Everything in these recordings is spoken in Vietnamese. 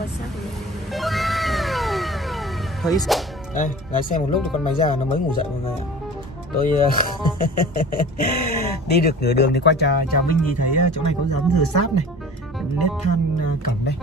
quan sát hơi ít. Đây lái xe một lúc thì con máy già nó mới ngủ dậy mọi người tôi ờ, đi được nửa đường thì qua chào chào Minh thì thấy ờ, chỗ này có dám dừa sáp này nếp than ờ, cẩm đây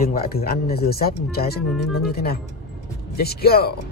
dừng lại thử ăn dừa sáp trái xem nó, nó như thế nào. Let's go.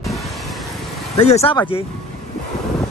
Đây dừa sáp hả chị?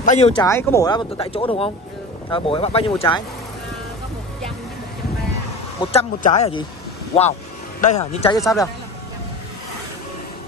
Bao nhiêu trái? Có bổ ra tại chỗ đúng không? À, bổ bao nhiêu một trái? Có 100 với 130 100 một trái hả chị? Wow đây hả? Những trái dừa sáp đây?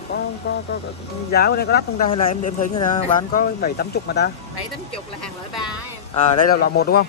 Có, có, có, có giá ở đây có đắt không ta? Hay là em em thấy người ta bán có bảy tám chục mà ta? 7 80 là hàng loại 3 em. À đây là loại một đúng không?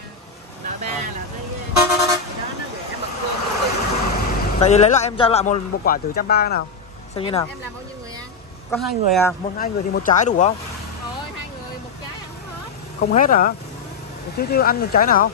Loại 3 là cái đó nó rẻ bật luôn vậy lấy lại em cho lại một một quả thử trăm ba nào. Xem như nào. em làm bao nhiêu người ăn? Có hai người à? Một hai người thì một trái đủ không? Thôi hai người một trái ăn không hết. Không hết hả? Chứ chứ ăn một trái nào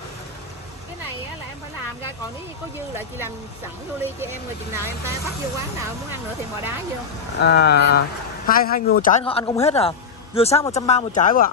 cái này á, là em phải làm ra còn nếu như có dư lại chị làm sẵn vô ly cho em rồi chừng nào em ta bắt vô quán nào muốn ăn nữa thì mò đá vô. À hai hai người một trái họ ăn không hết à? Vừa sáng một trăm ba một trái vợ ạ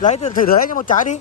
lấy thử thử lấy cho một trái đi.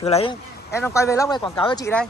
Thử lấy. Em đang quay vlog đây, quảng cáo cho chị đây.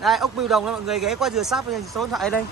Đây ốc bưu đồng là mọi người ghé qua dừa sáp với số điện thoại đây.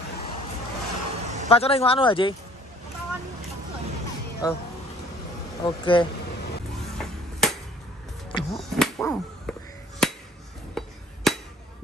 Vào chỗ đây ngoan rồi hả chị? Ừ. Ok. Wow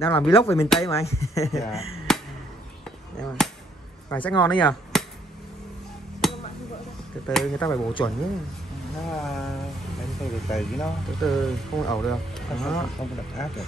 đang làm vlog về miền tây mà anh. Dạ. Phải chắc ngon đấy nhờ. Từ từ người ta phải bổ chuẩn nhé. Nó em từ từ với nó. Từ từ không ẩu được. Không, Đó, không, không có đập áp được.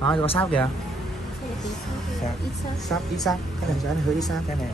Đó có sáp kìa. Sáp, ít sáp. Cái này này hơi ít sáp. Cái này.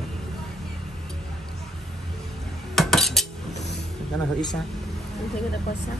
Cái này hơi ít sáp. Thấy người ta quan sát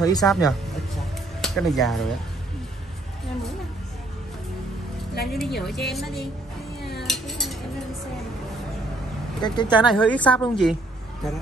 Hơi ít sáp sao Cái này già rồi á. Em muốn nè. Làm đi nhựa cho em nó đi. Cái, ờ, cái em lên xe cái, cái trái này hơi ít sáp đúng không chị? ít cái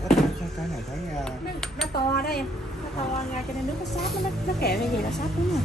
cái- cái này thấy à, nó, nó to đó em. Nó to ra cho nên nước nó sát nó nó kẹo như vậy là sát đúng rồi.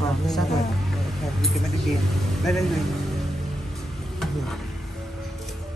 Ờ, ít sáp rồi. cái mấy cái kia. Đây đây đây.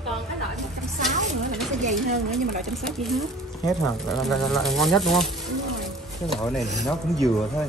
Còn cái loại 160 nữa là nó sẽ dày hơn nữa nhưng mà loại 160 chỉ hết Hết hả? Là, là, là, là ngon nhất đúng không? đúng rồi cái loại này thì nó cũng vừa thôi.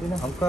Chứ nó không có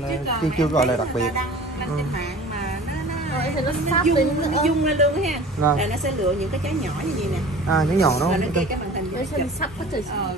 nó, chưa chưa gọi là đặc biệt. ta đăng, trên mạng mà nó nó Rồi thì nó nó sắp dung lên nó dung lên luôn ha. Vâng. Là nó sẽ lựa những cái trái nhỏ như vậy nè. À, cái nhỏ đúng là nó ghi cái màn hình chụp. sao sắp quá trời ờ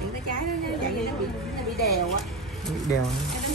những cái trái đó nó dạng như nó bị nó bị đèo á.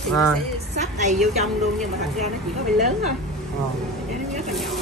Xì À. nó sẽ sắp đầy vô trong luôn nhưng mà thật ra nó chỉ có bị lớn thôi. Ờ, nó rất là nhỏ.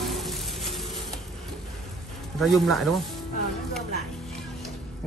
Ta dung lại đúng không? ờ nó gom lại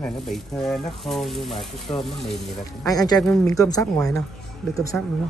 cái này nó bị khê nó khô nhưng mà cái cơm nó mềm vậy là cũng Anh anh cho em cái miếng cơm sáp ngoài nào. Đưa cơm sáp đúng không?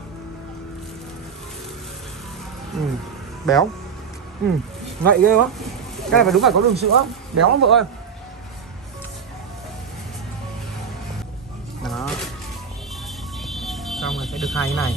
Ừ, béo. Ừ, ngậy ghê quá. Cái này phải đúng phải có đường sữa. Béo lắm vợ ơi. Đó. Xong rồi sẽ được hai cái này.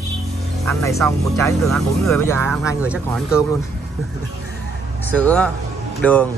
Ăn này xong một trái thường ăn bốn người. Bây giờ ăn hai người chắc khỏi ăn cơm luôn. Sữa Đường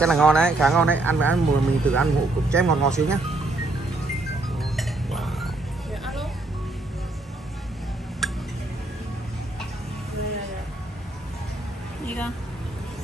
chắc là ngon đấy khá ngon đấy. Ăn phải ăn mùa mình tự ăn hộ cho chém ngọt ngọt xíu nhá.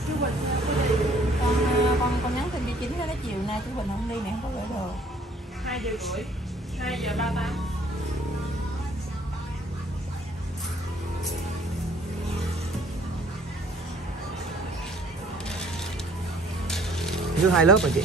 Chú Bình, ờ, con con nhắn tin đi chín nó chiều nay chú Bình không đi mẹ không có gửi đồ. 2 giờ rưỡi 2 giờ 38 Nước hai lớp hả chị?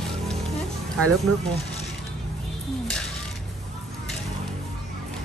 Hai lớp nước luôn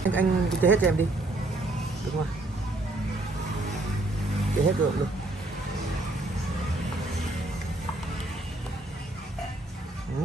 Anh anh chế hết cho em đi. Đúng rồi Chế hết được được. Ừ.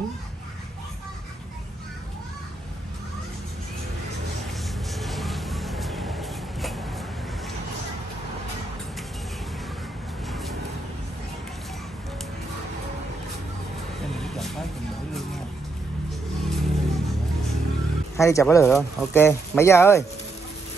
Hai ly chả bá lửa thôi Ok. Mấy giờ ơi?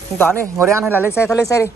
Thanh toán đi Ngồi đây ăn hay là lên xe? Thôi lên xe đi.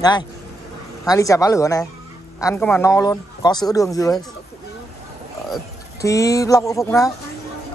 Này Hai ly chả bá lửa này. Ăn có mà no luôn. Có sữa đường dừa. Ờ, Thì lọc đậu phộng ra.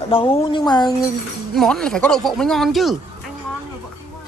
Đâu nhưng mà Món này phải có đậu phộng mới ngon chứ. Ăn ngon rồi vẫn không ăn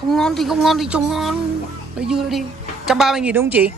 Không ngon thì không ngon thì trông ngon. Lấy dưa đi. 130 nghìn đúng không chị?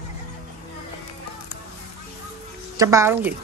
130 đúng không chị?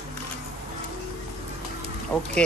Ok.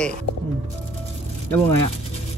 Đâu mọi người ạ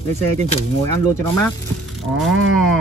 Lên xe tranh thủ ngồi ăn luôn cho nó mát. Ồ,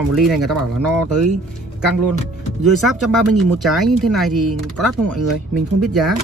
một ly này người ta bảo là no tới căng luôn. Dưới sáp 130 nghìn một trái như thế này thì có đắt không mọi người? Mình không biết giá.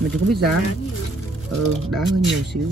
Mình thì không biết giá. Ừ, đá hơi nhiều xíu.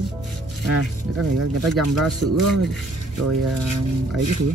À, người ta, người, người ta dầm ra sữa Rồi à, ấy cái thứ.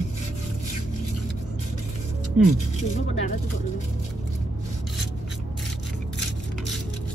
Được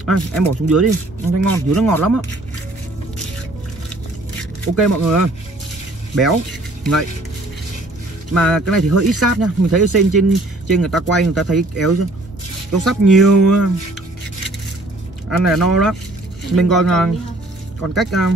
À, em bỏ xuống dưới đi. Nó thấy ngon, dưới nó ngọt lắm á. Ok mọi người ơi Béo, ngậy Mà cái này thì hơi ít sáp nha. Mình thấy ở trên trên trên người ta quay người ta thấy éo chứ. Kéo sáp nhiều. Ăn này no lắm. Mình còn à, còn cách à,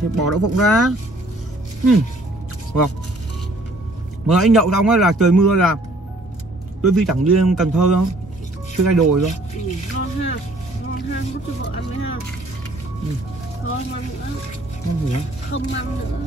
thì bỏ đậu phộng ra. Ừ. Không? Mà anh nhậu xong ấy là trời mưa là Tôi đi chẳng đi Cần Thơ đâu Chưa thay đồi đâu Ừ, ngon ha. Ngon ha, cho vợ ăn với ha. Ừ. Thôi không ăn nữa Không Không ăn nữa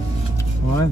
Rồi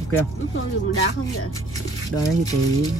Ok Lúc tôi dùng đá không vậy? Đây thì từ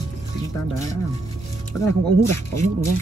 Chúng ta đã Cái này không có ống hút à? Có ống hút đúng không?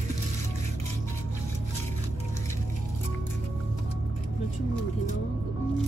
Nói chung thì nó cũng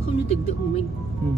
không như tưởng tượng của mình Ừ.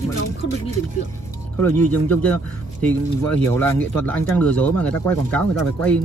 Nhưng Vậy- nó không được như tưởng tượng Không là như trong trong trong thì vợ hiểu là nghệ thuật là anh trang lừa dối mà người ta quay quảng cáo người ta phải quay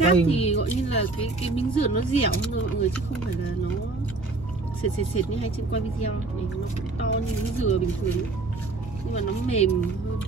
Sát Quay- thì gọi như là cái cái miếng dừa nó dẻo hơn rồi mọi người chứ không phải là nó sệt sệt sệt như hay trên quay video. Này nó cũng to như miếng dừa bình thường nhưng mà nó mềm hơn.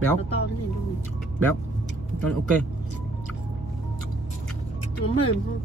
Béo. Nó to thế này thôi. Béo. Ok. Nó mềm hơn.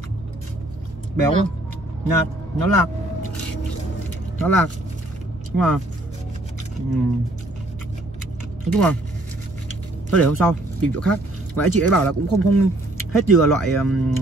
Béo Nhạt. nhạt nó lạc. Nó lạc. Nhưng mà ừm, nói chung là thôi để hôm sau tìm chỗ khác và chị ấy bảo là cũng không không hết dừa loại ừm,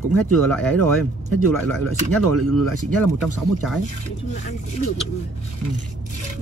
cũng hết dừa loại ấy rồi. Hết dừa loại loại loại xịn nhất rồi loại, loại xịn nhất là 160 một trái. Nói chung là ăn cũng được mọi người. Ừ.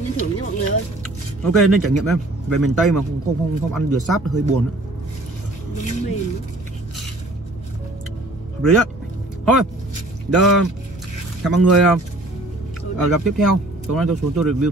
nên thử nhé mọi người ơi. Ok nên trải nghiệm em. Về miền tây mà không không không, không ăn dừa sáp hơi buồn nữa. hợp lý đấy. Thôi giờ chào mọi người ở gặp tiếp theo. Tối nay tôi xuống tôi review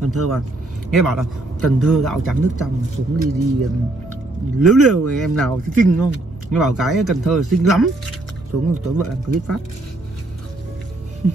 Cần Thơ và nghe bảo là Cần Thơ gạo trắng nước trong xuống đi đi um, liếu liều em nào xinh không? Nghe bảo cái Cần Thơ xinh lắm. Xuống tối vợ làm clip phát.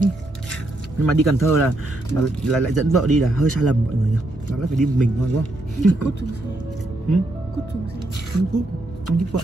Nhưng mà đi Cần Thơ là mà lại lại dẫn vợ đi là hơi sai lầm mọi người nhỉ? Là phải đi một mình thôi đúng không? Cút xuống xe. Cút xuống xe. Cút. Không thích vợ